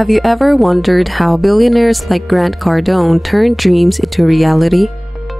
Have you ever wondered how billionaires like Grant Cardone turn dreams into reality?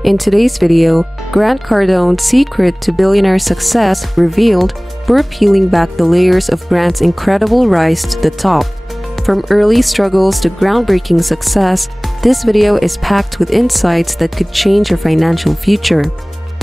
In today's video, Grant Cardone's secret to billionaire success revealed, we're peeling back the layers of Grant's incredible rise to the top. From early struggles to groundbreaking success, this video is packed with insights that could change your financial future.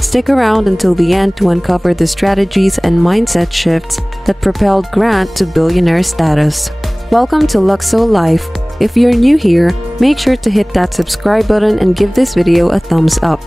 Stick around until the end to uncover the strategies and mindset shifts that propelled Grant to billionaire status. Welcome to Luxo Life. If you're new here, make sure to hit that subscribe button and give this video a thumbs up.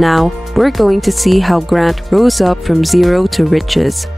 Now, we're going to see how Grant rose up from zero to riches.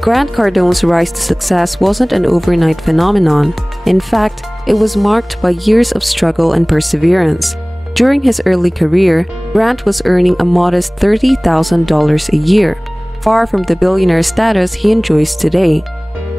Grant Cardone's rise to success wasn't an overnight phenomenon. In fact, it was marked by years of struggle and perseverance. During his early career, Grant was earning a modest $30,000 a year, far from the billionaire status he enjoys today.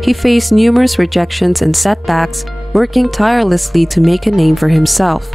He faced numerous rejections and setbacks, working tirelessly to make a name for himself.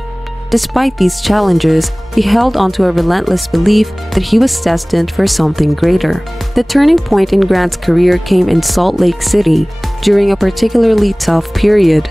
Despite these challenges, he held onto a relentless belief that he was destined for something greater. The turning point in Grant's career came in Salt Lake City during a particularly tough period.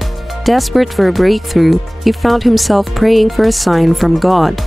Desperate for a breakthrough, he found himself praying for a sign from God.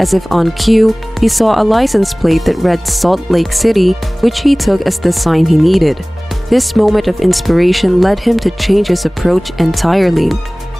As if on cue, he saw a license plate that read Salt Lake City, which he took as the sign he needed. This moment of inspiration led him to change his approach entirely.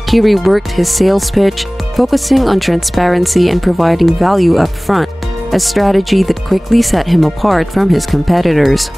He reworked his sales pitch, focusing on transparency and providing value up front, a strategy that quickly set him apart from his competitors.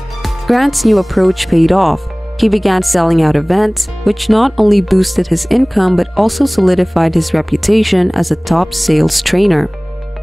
Grant's new approach paid off. He began selling out events, which not only boosted his income but also solidified his reputation as a top sales trainer.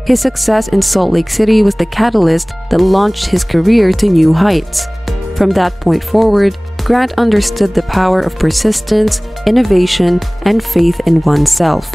His success in Salt Lake City was the catalyst that launched his career to new heights. From that point forward, Grant understood the power of persistence, innovation, and faith in oneself.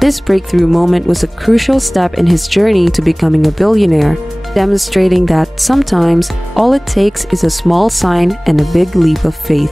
This breakthrough moment was a crucial step in his journey to becoming a billionaire, demonstrating that sometimes all it takes is a small sign and a big leap of faith.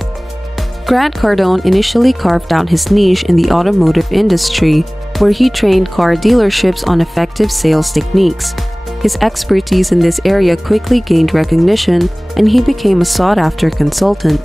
Grant Cardone initially carved out his niche in the automotive industry, where he trained car dealerships on effective sales techniques. His expertise in this area quickly gained recognition and he became a sought after consultant.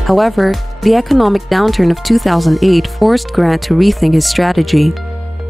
However, the economic downturn of 2008 forced Grant to rethink his strategy.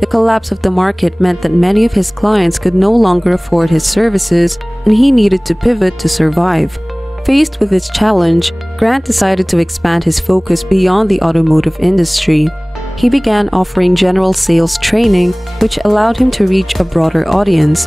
The collapse of the market meant that many of his clients could no longer afford his services and he needed to pivot to survive. Faced with this challenge, Grant decided to expand his focus beyond the automotive industry. He began offering general sales training, which allowed him to reach a broader audience,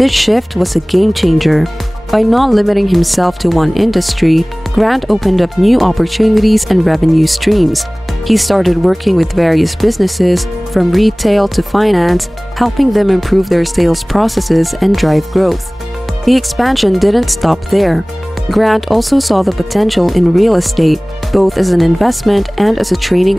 this shift was a game changer. By not limiting himself to one industry, Grant opened up new opportunities and revenue streams. He started working with various businesses, from retail to finance, helping them improve their sales processes and drive growth. The expansion didn't stop there. Grant also saw the potential in real estate, both as an investment and as a training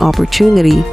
opportunity.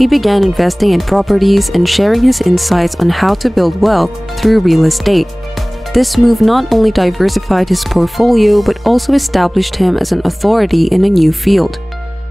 He began investing in properties and sharing his insights on how to build wealth through real estate. This move not only diversified his portfolio but also established him as an authority in a new field.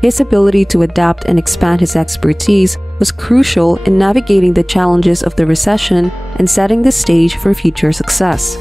His ability to adapt and expand his expertise was crucial in navigating the challenges of the recession and setting the stage for future success.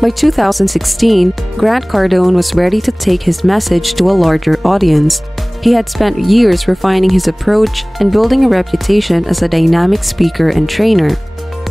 By 2016, Grant Cardone was ready to take his message to a larger audience, he had spent years refining his approach and building a reputation as a dynamic speaker and trainer.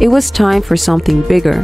It was time for something bigger.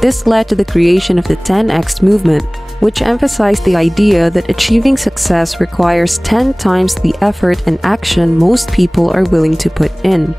This led to the creation of the 10x movement, which emphasized the idea that achieving success requires 10 times the effort and action most people are willing to put in.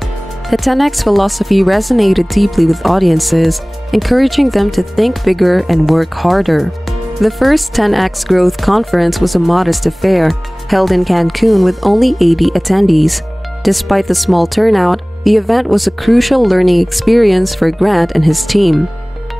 The 10x philosophy resonated deeply with audiences, encouraging them to think bigger and work harder. The first 10x Growth Conference was a modest affair, held in Cancun with only 80 attendees. Despite the small turnout, the event was a crucial learning experience for Grant and his team.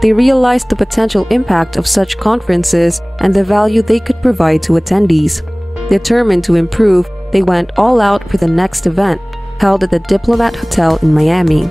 They realized the potential impact of such conferences and the value they could provide to attendees. Determined to improve, they went all out for the next event, held at the Diplomat Hotel in Miami.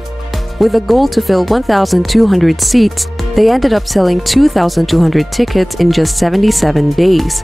With a goal to fill 1,200 seats, they ended up selling 2,200 tickets in just 77 days.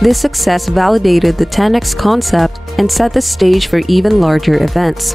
This success validated the 10x concept and set the stage for even larger events.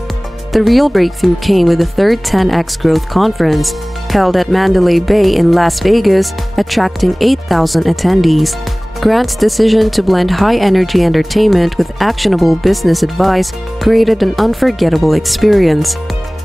The real breakthrough came with the third 10x Growth Conference, held at Mandalay Bay in Las Vegas, attracting 8,000 attendees. Grant's decision to blend high energy entertainment with actionable business advice created an unforgettable experience.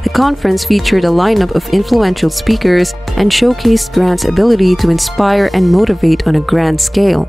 The conference featured a lineup of influential speakers and showcased Grant's ability to inspire and motivate on a grand scale.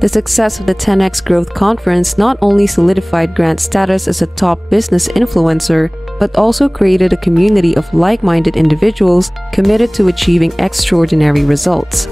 The success of the 10x Growth Conference not only solidified Grant's status as a top business influencer, but also created a community of like-minded individuals committed to achieving extraordinary results.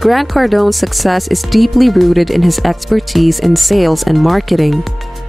Grant Cardone's success is deeply rooted in his expertise in sales and marketing.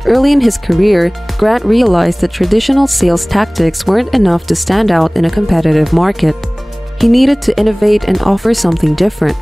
Early in his career, Grant realized that traditional sales tactics weren't enough to stand out in a competitive market. He needed to innovate and offer something different.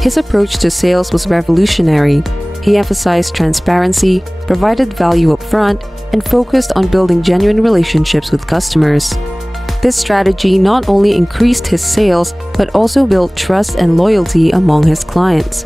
His approach to sales was revolutionary. He emphasized transparency, provided value up front, and focused on building genuine relationships with customers. This strategy not only increased his sales, but also built trust and loyalty among his clients.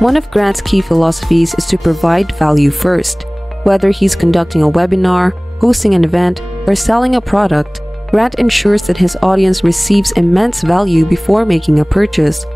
One of Grant's key philosophies is to provide value first. Whether he's conducting a webinar, hosting an event, or selling a product, Grant ensures that his audience receives immense value before making a purchase.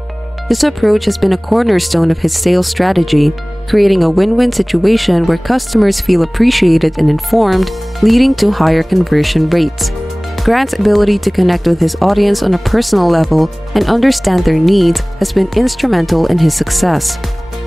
This approach has been a cornerstone of his sales strategy, creating a win-win situation where customers feel appreciated and informed, leading to higher conversion rates. Grant's ability to connect with his audience on a personal level and understand their needs has been instrumental in his success.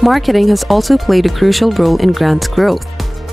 Marketing has also played a crucial role in Grant's growth.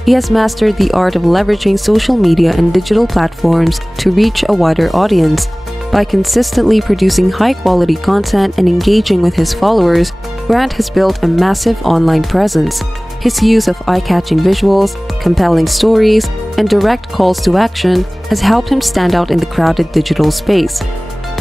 He has mastered the art of leveraging social media and digital platforms to reach a wider audience. By consistently producing high quality content and engaging with his followers, Grant has built a massive online presence. His use of eye catching visuals, compelling stories, and direct calls to action has helped him stand out in the crowded digital space.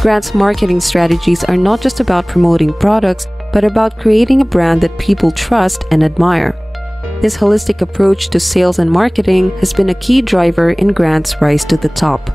Grant's marketing strategies are not just about promoting products, but about creating a brand that people trust and admire. This holistic approach to sales and marketing has been a key driver in Grant's rise to the top.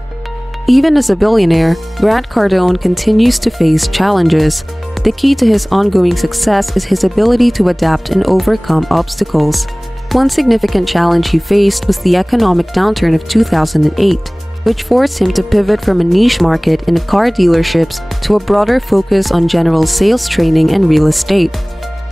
Even as a billionaire, Grant Cardone continues to face challenges. The key to his ongoing success is his ability to adapt and overcome obstacles. One significant challenge he faced was the economic downturn of 2008, which forced him to pivot from a niche market in car dealerships to a broader focus on general sales training and real estate.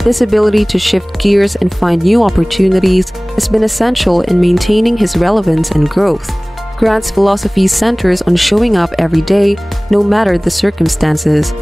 This ability to shift gears and find new opportunities has been essential in maintaining his relevance and growth. Grant's philosophy centers on showing up every day, no matter the circumstances.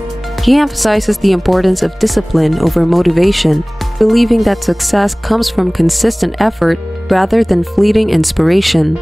He emphasizes the importance of discipline over motivation believing that success comes from consistent effort rather than fleeting inspiration.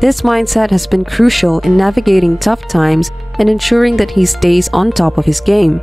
This mindset has been crucial in navigating tough times and ensuring that he stays on top of his game.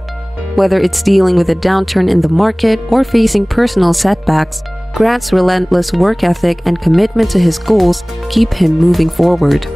Whether it's dealing with a downturn in the market or facing personal setbacks, Grant's relentless work ethic and commitment to his goals keep him moving forward.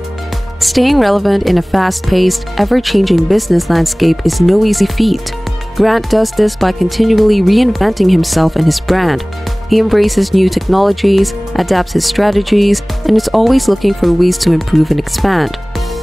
Staying relevant in a fast paced, ever changing business landscape is no easy feat. Grant does this by continually reinventing himself and his brand. He embraces new technologies, adapts his strategies, and is always looking for ways to improve and expand.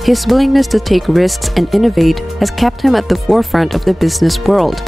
His willingness to take risks and innovate has kept him at the forefront of the business world.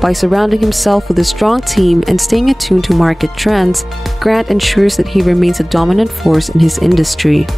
By surrounding himself with a strong team and staying attuned to market trends, Grant ensures that he remains a dominant force in his industry.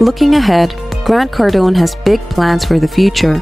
Looking ahead, Grant Cardone has big plans for the future.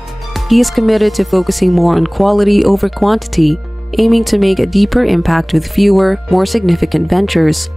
He is committed to focusing more on quality over quantity, aiming to make a deeper impact with fewer, more significant ventures.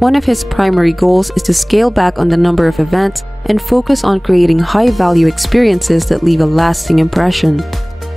One of his primary goals is to scale back on the number of events and focus on creating high value experiences that leave a lasting impression.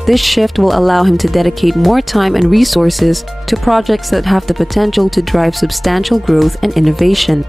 This shift will allow him to dedicate more time and resources to projects that have the potential to drive substantial growth and innovation.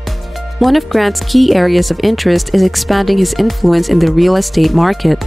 One of Grant's key areas of interest is expanding his influence in the real estate market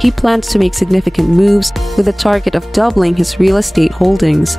he plans to make significant moves with a target of doubling his real estate holdings.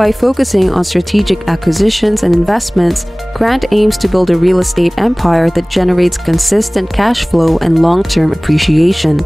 By focusing on strategic acquisitions and investments, Grant aims to build a real estate empire that generates consistent cash flow and long term appreciation.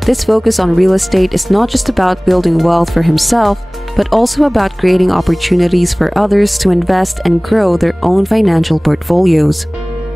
This focus on real estate is not just about building wealth for himself, but also about creating opportunities for others to invest and grow their own financial portfolios.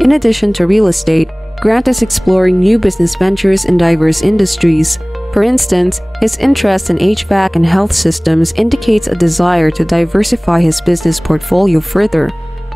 In addition to real estate, Grant is exploring new business ventures in diverse industries. For instance, his interest in HVAC and health systems indicates a desire to diversify his business portfolio further.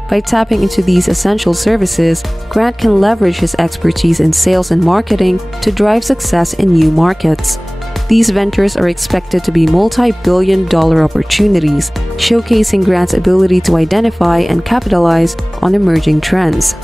By tapping into these essential services, Grant can leverage his expertise in sales and marketing to drive success in new markets. These ventures are expected to be multi-billion dollar opportunities, showcasing Grant's ability to identify and capitalize on emerging trends.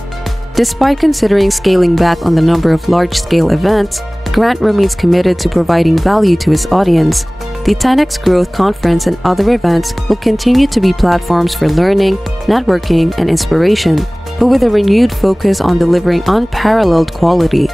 Despite considering scaling back on the number of large-scale events, Grant remains committed to providing value to his audience. The 10x Growth Conference and other events will continue to be platforms for learning, networking, and inspiration, but with a renewed focus on delivering unparalleled quality.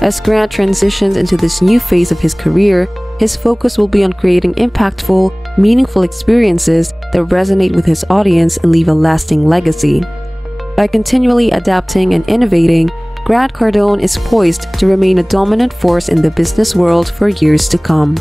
As Grant transitions into this new phase of his career, his focus will be on creating impactful, meaningful experiences that resonate with his audience and leave a lasting legacy. By continually adapting and innovating, Grant Cardone is poised to remain a dominant force in the business world for years to come.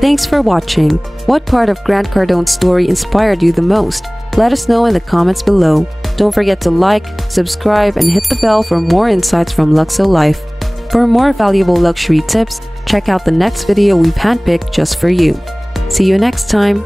Thanks for watching. What part of Grant Cardone's story inspired you the most? Let us know in the comments below. Don't forget to like, subscribe, and hit the bell for more insights from Luxo Life. For more valuable luxury tips, check out the next video we've handpicked just for you. See you next time!